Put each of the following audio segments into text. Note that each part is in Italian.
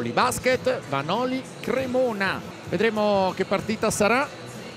Napoli Basket, Vanoli Cremona. Vedremo che partita sarà,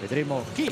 vedremo chi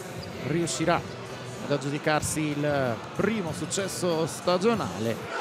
riuscirà ad aggiudicarsi il primo successo stagionale.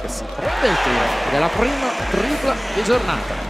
che si prende il tiro ed è la prima tripla di giornata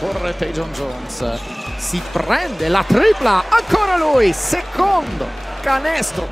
corre Tajon Jones. Si prende la tripla ancora lui secondo canestro.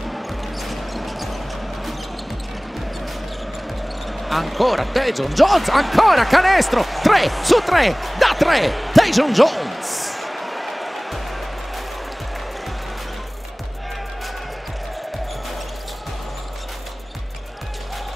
Ancora Tajon Jones ancora canestro. 3 su 3 da 3 Tajon Jones.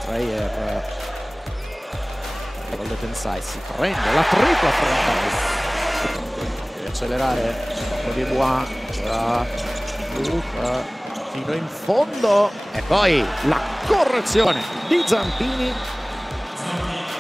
Dreyer Golden Tensai si prende la tripla frontale. Deve accelerare di Bois fino in fondo. E poi la correzione di Zampini.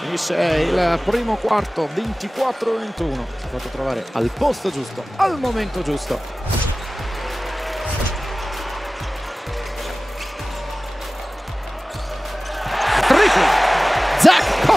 Finisce il primo quarto 24-21 si è fatto trovare al posto giusto al momento giusto.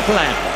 Copeland.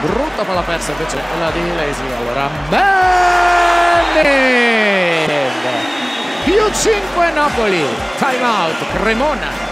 Brutta palla persa invece quella di Lesi. Allora Manning. Più 5 Napoli. Time out. Cremona.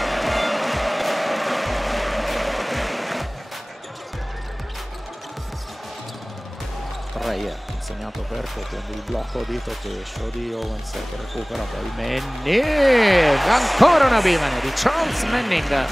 Dreyer insegnato per copiando il blocco di Totescio di Owens che recupera poi Manning ancora una bimane di Charles Manning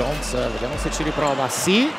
Jones, vediamo se ci riprova, sì,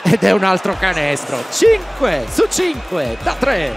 ed è un altro canestro, 5 su 5 da 3.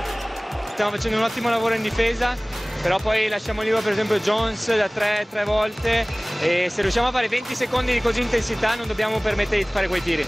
Stiamo facendo un ottimo lavoro in difesa, però poi lasciamo libero per esempio Jones da 3 tre volte. E se riusciamo a fare 20 secondi di così intensità non dobbiamo permettere di fare quei tiri.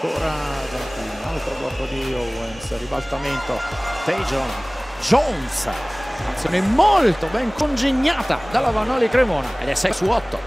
Ancora un altro blocco di Owens, ribaltamento, Tajon Jones azione molto ben congegnata dalla Vanoli Cremona ed è 6 su 8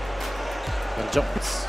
per Jones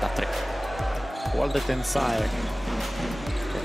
da 3 Walde Tensae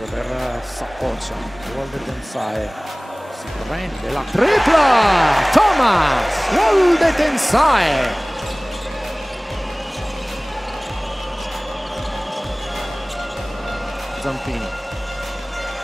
per Saccoccia Walde Tensae si prende la tripla. Thomas Walde Tensae Zampini.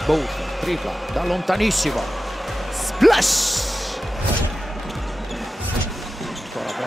Booth tripla da lontanissimo. Splash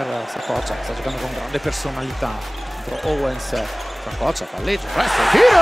per Sacoccia sta giocando con grande personalità. Contro Owens Sacoccia palleggio presto tiro!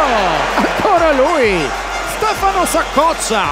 Ancora lui Stefano Saccoccia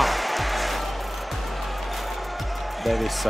Davis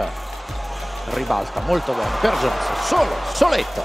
ribalta molto bene per Jones solo Soletto.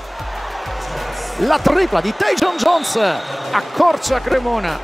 La tripla di Tajon Jones accorcia Cremona.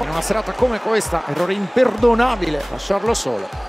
In una serata come questa errore imperdonabile lasciarlo solo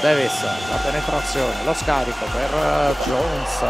Davis, la penetrazione, lo scarico per eh, Jones,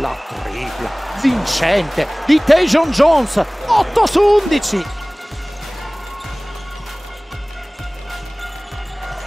la tripla vincente di Tajon Jones, 8 su 11.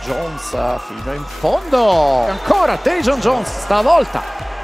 Jones fino in fondo, ancora Tajon Jones, stavolta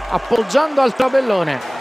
appoggiando al tabellone.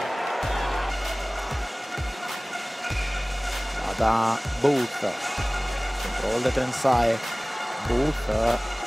Da Booth, controllo di Tensae, Booth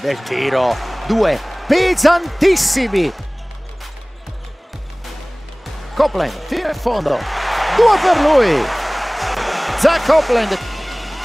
del tiro. Due pesantissimi. Copland tira in fondo. Due per lui. Zach Copland.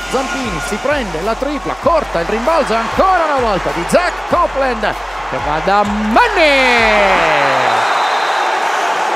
Zampini si prende la tripla corta il rimbalzo ancora una volta di Zach Copland che va da Manni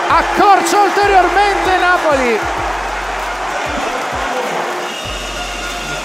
accorcia ulteriormente Napoli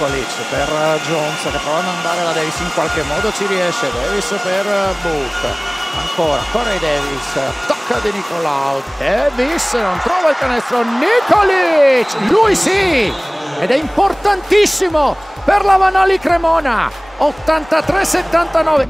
Nikolic per Jones che prova ad andare la Davis in qualche modo ci riesce Davis per Book ancora Corey Davis tocca di Nicolau Davis non trova il canestro Nikolic! Lui sì! Ed è importantissimo per la Vanali Cremona. 83-79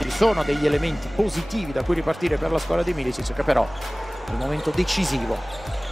ci sono degli elementi positivi da cui ripartire per la squadra di Milicic che però il momento decisivo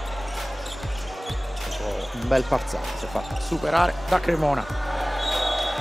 un bel parziale si è fatta superare da Cremona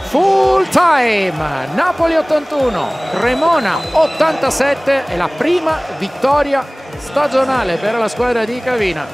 Full time, Napoli 81, Cremona 87 e la prima vittoria stagionale per la squadra di Cavina.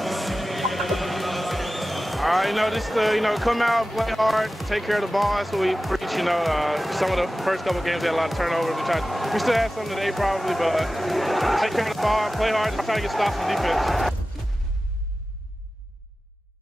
Uh, you know, just uh, you know, come out, play hard, take care of the ball. That's what we preach. You know, uh, some of the first couple games we had a lot of turnovers. We tried, we still had some today probably, but uh, take care of the ball, play hard, try to get stops on defense.